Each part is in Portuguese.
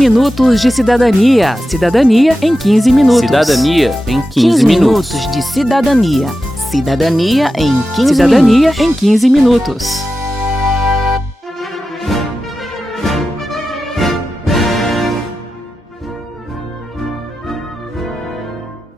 minutos de cidadania. Cidadania em 15 minutos. Cidadania em 15, 15 minutos. minutos de cidadania. Cidadania em 15 Cidadania minutos. em 15 minutos.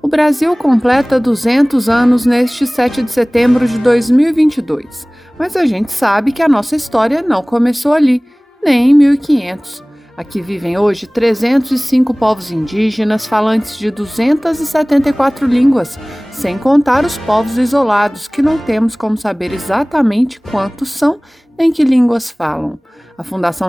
O Brasil completa 200 anos neste 7 de setembro de 2022, mas a gente sabe que a nossa história não começou ali, nem em 1500. Aqui vivem hoje 305 povos indígenas falantes de 274 línguas, sem contar os povos isolados, que não temos como saber exatamente quantos são nem que línguas falam. A Fundação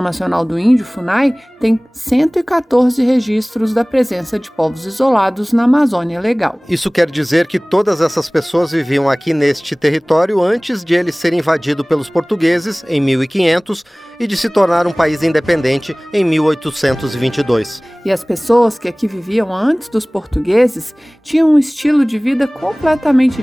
Nacional do Índio, FUNAI, tem 114 registros da presença de povos isolados na Amazônia Legal. Isso quer dizer que todas essas pessoas viviam aqui neste território antes de ele ser invadido pelos portugueses em 1500 e de se tornar um país independente em 1822. E as pessoas que aqui viviam antes dos portugueses tinham um estilo de vida completamente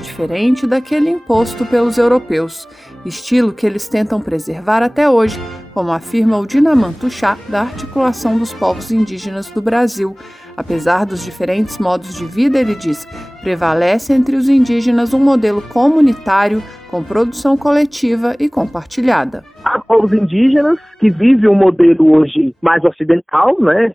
diferente daquele imposto pelos europeus, estilo que eles tentam preservar até hoje, como afirma o Dinamanto Chá da Articulação dos Povos Indígenas do Brasil. Apesar dos diferentes modos de vida, ele diz, prevalece entre os indígenas um modelo comunitário com produção coletiva e compartilhada. Há povos indígenas que vivem um modelo hoje mais ocidental, né?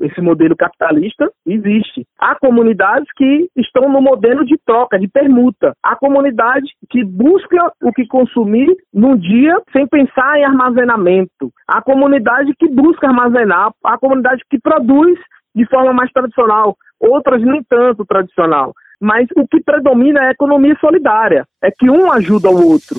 Esse modelo capitalista existe. Há comunidades que estão no modelo de troca, de permuta. Há comunidade que busca o que consumir num dia sem pensar em armazenamento. Há comunidade que busca armazenar. Há comunidade que produz de forma mais tradicional. Outras nem tanto tradicional. Mas o que predomina é a economia solidária. É que um ajuda o outro.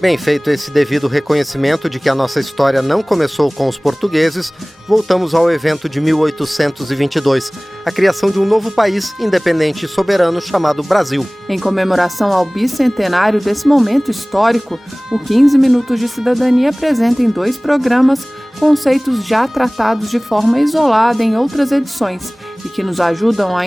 Bem, feito esse devido reconhecimento de que a nossa história não começou com os portugueses, voltamos ao evento de 1822, a criação de um novo país independente e soberano chamado Brasil. Em comemoração ao bicentenário desse momento histórico, o 15 Minutos de Cidadania apresenta em dois programas conceitos já tratados de forma isolada em outras edições e que nos ajudam a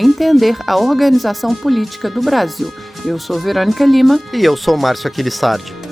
entender a organização política do Brasil. Eu sou Verônica Lima. E eu sou Márcio Aquilissardi.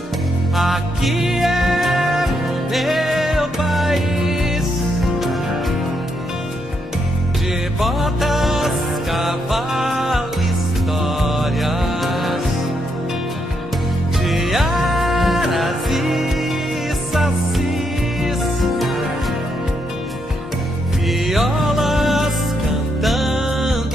Aqui é meu país. De botas, cavalo,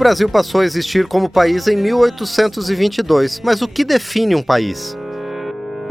Brasil passou a existir como país em 1822, mas o que define um país?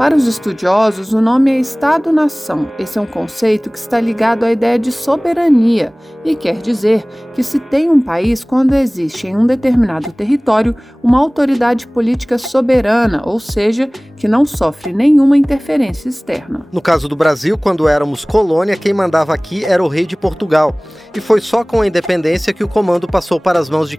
Para os estudiosos, o nome é Estado-nação. Esse é um conceito que está ligado à ideia de soberania e quer dizer que se tem um país quando existe em um determinado território uma autoridade política soberana, ou seja, que não sofre nenhuma interferência externa. No caso do Brasil, quando éramos colônia, quem mandava aqui era o rei de Portugal. E foi só com a independência que o comando passou para as mãos de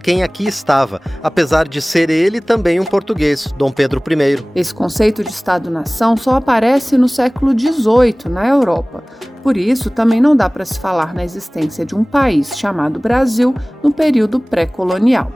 quem aqui estava, apesar de ser ele também um português, Dom Pedro I. Esse conceito de Estado-nação só aparece no século XVIII, na Europa. Por isso, também não dá para se falar na existência de um país chamado Brasil no período pré-colonial.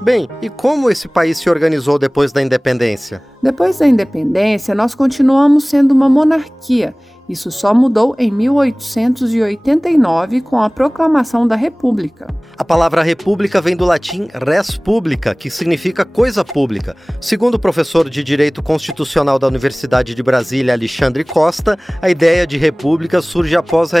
Bem, e como esse país se organizou depois da independência? Depois da independência, nós continuamos sendo uma monarquia. Isso só mudou em 1889 com a proclamação da República. A palavra república vem do latim res publica, que significa coisa pública. Segundo o professor de Direito Constitucional da Universidade de Brasília, Alexandre Costa, a ideia de república surge após a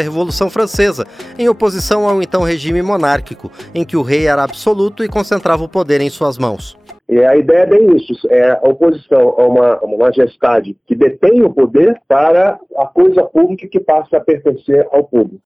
Revolução Francesa, em oposição ao então regime monárquico, em que o rei era absoluto e concentrava o poder em suas mãos. E a ideia é bem isso, é a oposição a uma, a uma majestade que detém o poder para a coisa pública que passa a pertencer ao público.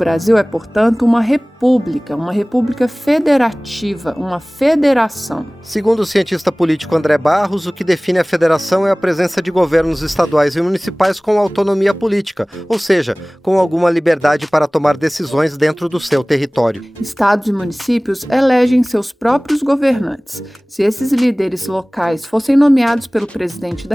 Brasil é, portanto, uma república, uma república federativa, uma federação. Segundo o cientista político André Barros, o que define a federação é a presença de governos estaduais e municipais com autonomia política, ou seja, com alguma liberdade para tomar decisões dentro do seu território. Estados e municípios elegem seus próprios governantes. Se esses líderes locais fossem nomeados pelo presidente da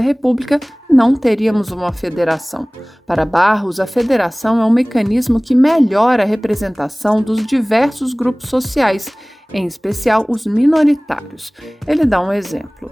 República, não teríamos uma federação. Para Barros, a federação é um mecanismo que melhora a representação dos diversos grupos sociais, em especial os minoritários. Ele dá um exemplo.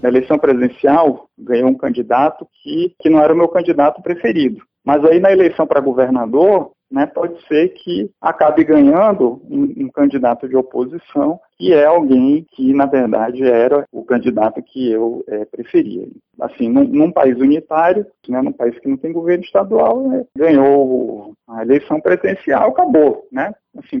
Na eleição presidencial, ganhou um candidato que, que não era o meu candidato preferido. Mas aí na eleição para governador, né, pode ser que acabe ganhando um, um, candidato de oposição que é alguém que, na verdade, era o candidato que eu é, preferia. Assim, num, num, país unitário, né, num país que não tem governo estadual, né, ganhou a eleição presidencial, acabou, né? Assim,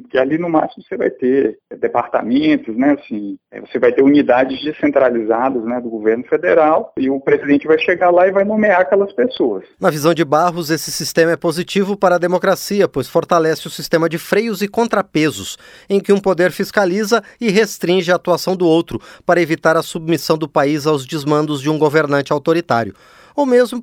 porque ali no máximo você vai ter departamentos, né? Assim, é, você vai ter unidades descentralizadas, né, do governo federal e o presidente vai chegar lá e vai nomear aquelas pessoas. Na visão de Barros, esse sistema é positivo para a democracia, pois fortalece o sistema de freios e contrapesos, em que um poder fiscaliza e restringe a atuação do outro, para evitar a submissão do país aos desmandos de um governante autoritário. Ou mesmo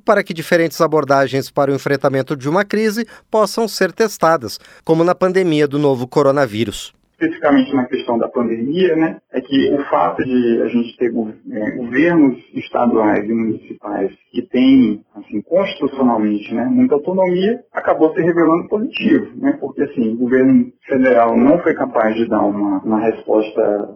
para que diferentes abordagens para o enfrentamento de uma crise possam ser testadas, como na pandemia do novo coronavírus especificamente na questão da pandemia, né, é que o fato de a gente ter é, governos estaduais e municipais que têm, assim, constitucionalmente, né, muita autonomia, acabou se revelando positivo, né, porque, assim, o governo federal não foi capaz de dar uma, uma resposta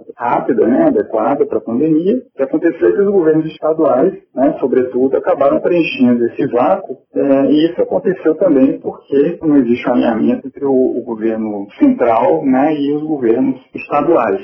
rápida, né, adequada para a pandemia. O que aconteceu é que os governos estaduais, né, sobretudo, acabaram preenchendo esse vácuo, é, e isso aconteceu também porque não existe um alinhamento entre o, o governo central, né, e os governos estaduais.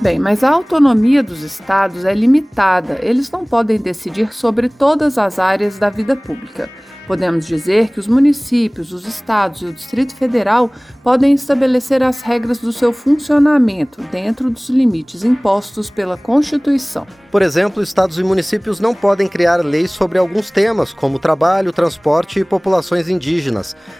Bem, mas a autonomia dos estados é limitada, eles não podem decidir sobre todas as áreas da vida pública. Podemos dizer que os municípios, os estados e o Distrito Federal podem estabelecer as regras do seu funcionamento dentro dos limites impostos pela Constituição. Por exemplo, estados e municípios não podem criar leis sobre alguns temas, como trabalho, transporte e populações indígenas.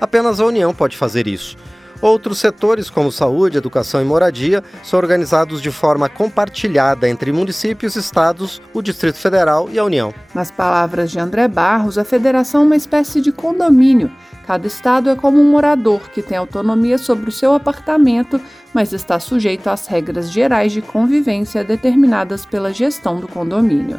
Apenas a União pode fazer isso. Outros setores, como saúde, educação e moradia, são organizados de forma compartilhada entre municípios, estados, o Distrito Federal e a União. Nas palavras de André Barros, a federação é uma espécie de condomínio. Cada estado é como um morador que tem autonomia sobre o seu apartamento, mas está sujeito às regras gerais de convivência determinadas pela gestão do condomínio.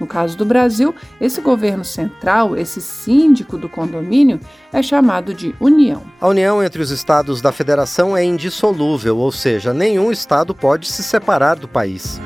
No caso do Brasil, esse governo central, esse síndico do condomínio, é chamado de União. A união entre os estados da federação é indissolúvel, ou seja, nenhum estado pode se separar do país.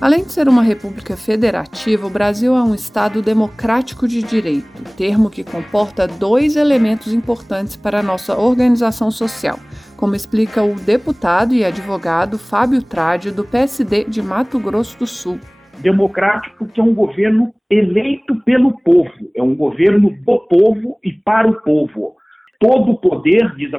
Além de ser uma república federativa, o Brasil é um Estado democrático de direito, termo que comporta dois elementos importantes para a nossa organização social, como explica o deputado e advogado Fábio Trade, do PSD de Mato Grosso do Sul. Democrático que é um governo eleito pelo povo, é um governo do povo e para o povo. Todo o poder, diz a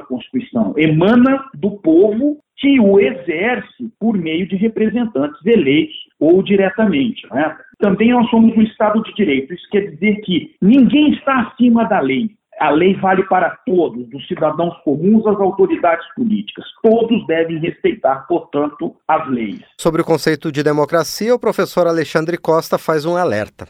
Constituição, emana do povo que o exerce por meio de representantes eleitos ou diretamente. Né? Também nós somos um Estado de Direito. Isso quer dizer que ninguém está acima da lei. A lei vale para todos, dos cidadãos comuns às autoridades políticas. Todos devem respeitar, portanto, as leis. Sobre o conceito de democracia, o professor Alexandre Costa faz um alerta.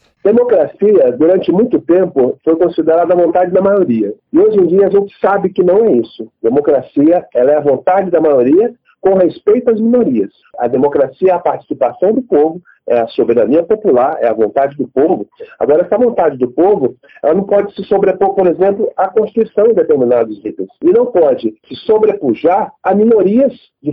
Democracia, durante muito tempo, foi considerada a vontade da maioria. E hoje em dia a gente sabe que não é isso. Democracia ela é a vontade da maioria com respeito às minorias. A democracia é a participação do povo, é a soberania popular, é a vontade do povo. Agora, essa vontade do povo, ela não pode se sobrepor, por exemplo, à Constituição em determinados itens. E não pode se sobrepujar a minorias de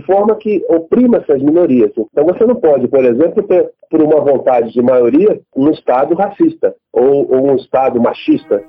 forma que oprima essas minorias. Então, você não pode, por exemplo, ter, por uma vontade de maioria, um Estado racista ou, ou um Estado machista.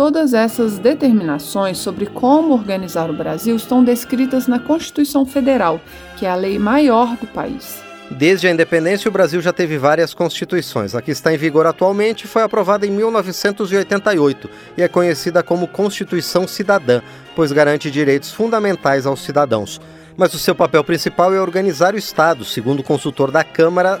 Todas essas determinações sobre como organizar o Brasil estão descritas na Constituição Federal, que é a lei maior do país. Desde a independência, o Brasil já teve várias constituições. A que está em vigor atualmente foi aprovada em 1988 e é conhecida como Constituição Cidadã, pois garante direitos fundamentais aos cidadãos. Mas o seu papel principal é organizar o Estado, segundo o consultor da Câmara,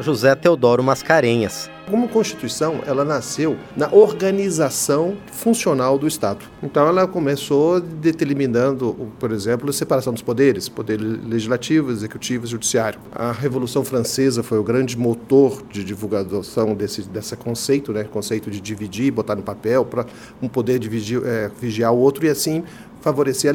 José Teodoro Mascarenhas. Como Constituição, ela nasceu na organização funcional do Estado. Então, ela começou determinando, por exemplo, a separação dos poderes, poder legislativo, executivo e judiciário. A Revolução Francesa foi o grande motor de divulgação desse dessa conceito, né, conceito de dividir, botar no papel para um poder dividir, é, vigiar o outro e assim favorecer a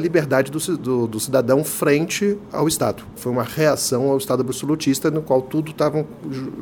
liberdade do, do, do, cidadão frente ao Estado. Foi uma reação ao Estado absolutista, no qual tudo estava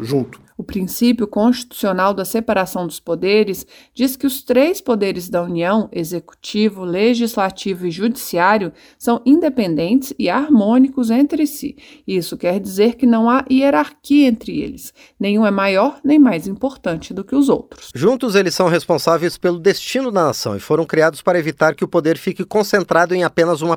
junto. O princípio constitucional da separação dos poderes diz que os três poderes da União, executivo, legislativo e judiciário, são independentes e harmônicos entre si. Isso quer dizer que não há hierarquia entre eles. Nenhum é maior nem mais importante do que os outros. Juntos, eles são responsáveis pelo destino da nação e foram criados para evitar que o poder fique concentrado em apenas uma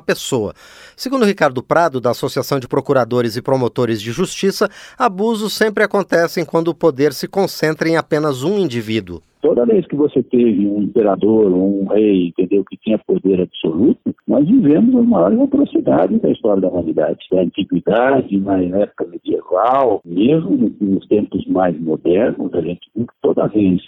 pessoa. Segundo Ricardo Prado, da Associação de Procuradores e Promotores de Justiça, abusos sempre acontecem quando o poder se concentra em apenas um indivíduo. Toda vez que você teve um imperador um rei, entendeu, que tinha poder absoluto, nós vivemos as maiores atrocidades da história da humanidade. Da antiguidade, na época medieval, mesmo nos tempos mais modernos, a gente toda vez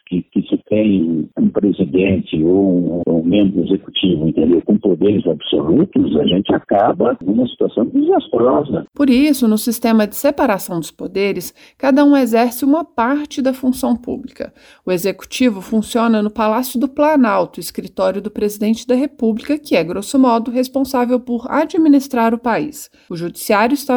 que, que se tem um presidente ou um, um membro executivo, entendeu, com poderes absolutos, a gente acaba numa situação desastrosa. Por isso, no sistema de separação dos poderes, cada um exerce uma parte da função pública. O executivo Executivo funciona no Palácio do Planalto, escritório do presidente da República, que é, grosso modo, responsável por administrar o país. O Judiciário está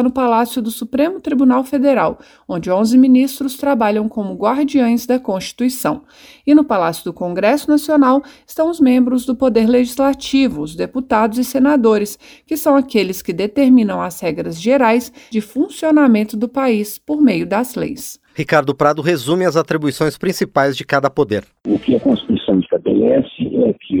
no Palácio do Supremo Tribunal Federal, onde 11 ministros trabalham como guardiães da Constituição. E no Palácio do Congresso Nacional estão os membros do Poder Legislativo, os deputados e senadores, que são aqueles que determinam as regras gerais de funcionamento do país por meio das leis. Ricardo Prado resume as atribuições principais de cada poder. O que a Constituição estabelece é que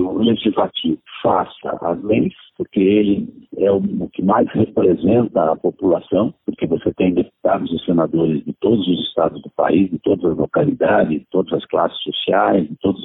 o legislativo faça as leis, porque ele é o que mais representa a população, porque você tem deputados e senadores de todos os estados do país, de todas as localidades, de todas as classes sociais, de todas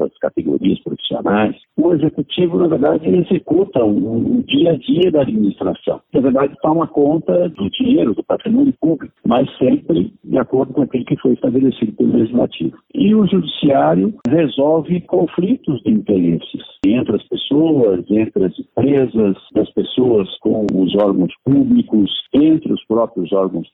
as categorias profissionais. O executivo, na verdade, executa o, o dia a dia da administração. Na verdade, toma conta do dinheiro, do patrimônio público, mas sempre de acordo com aquilo que foi estabelecido pelo legislativo. E o judiciário resolve conflitos de interesses entre as pessoas, entre as empresas, das pessoas com os órgãos públicos, entre os próprios órgãos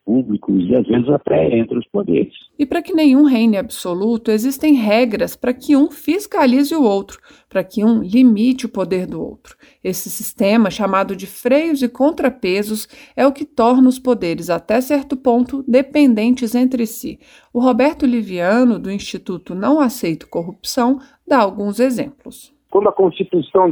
públicos e às vezes até entre os poderes. E para que nenhum reine absoluto, existem regras para que um fiscalize o outro, para que um limite o poder do outro. Esse sistema, chamado de freios e contrapesos, é o que torna os poderes, até certo ponto, dependentes entre si. O Roberto Liviano, do Instituto Não Aceito Corrupção, dá alguns exemplos. Quando a Constituição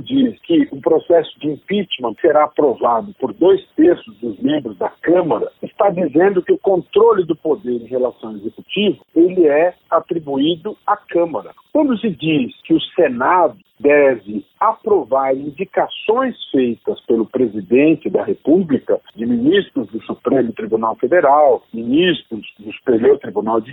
diz que o processo de impeachment será aprovado por dois terços dos membros da Câmara, está dizendo que o controle do poder em relação ao Executivo ele é atribuído à Câmara. Quando se diz que o Senado deve aprovar indicações feitas pelo presidente da República, de ministros do Supremo Tribunal Federal, ministros do Superior Tribunal de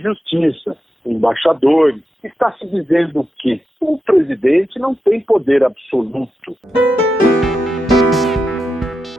Justiça, embaixadores, está se dizendo que o presidente não tem poder absoluto.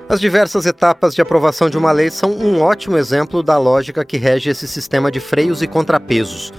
As diversas etapas de aprovação de uma lei são um ótimo exemplo da lógica que rege esse sistema de freios e contrapesos.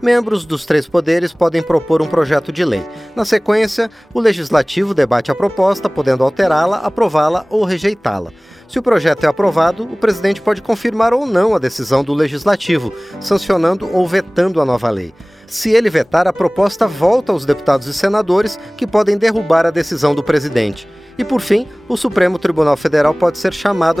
Membros dos três poderes podem propor um projeto de lei. Na sequência, o legislativo debate a proposta, podendo alterá-la, aprová-la ou rejeitá-la. Se o projeto é aprovado, o presidente pode confirmar ou não a decisão do legislativo, sancionando ou vetando a nova lei. Se ele vetar, a proposta volta aos deputados e senadores, que podem derrubar a decisão do presidente. E por fim, o Supremo Tribunal Federal pode ser chamado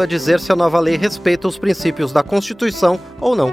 a dizer se a nova lei respeita os princípios da Constituição ou não.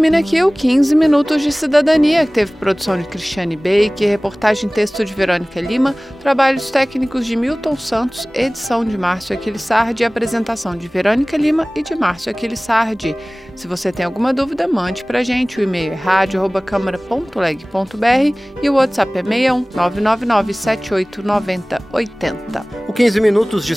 Termina aqui o 15 Minutos de Cidadania, que teve produção de Cristiane Bake, reportagem texto de Verônica Lima, trabalhos técnicos de Milton Santos, edição de Márcio Aquilissardi e apresentação de Verônica Lima e de Márcio Aquilissardi. Se você tem alguma dúvida, mande para gente. O e-mail é rádio.câmara.leg.br e o WhatsApp é 61 999 789080. O 15 Minutos de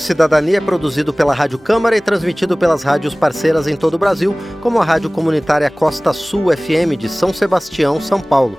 Cidadania é produzido pela Rádio Câmara e transmitido pelas rádios parceiras em todo o Brasil, como a Rádio Comunitária Costa Sul FM de São Sebastião, São Paulo.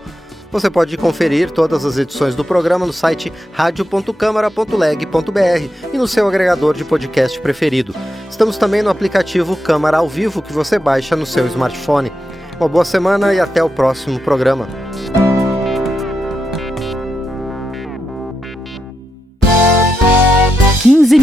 Você pode conferir todas as edições do programa no site radio.câmara.leg.br e no seu agregador de podcast preferido. Estamos também no aplicativo Câmara ao Vivo que você baixa no seu smartphone. Uma boa semana e até o próximo programa.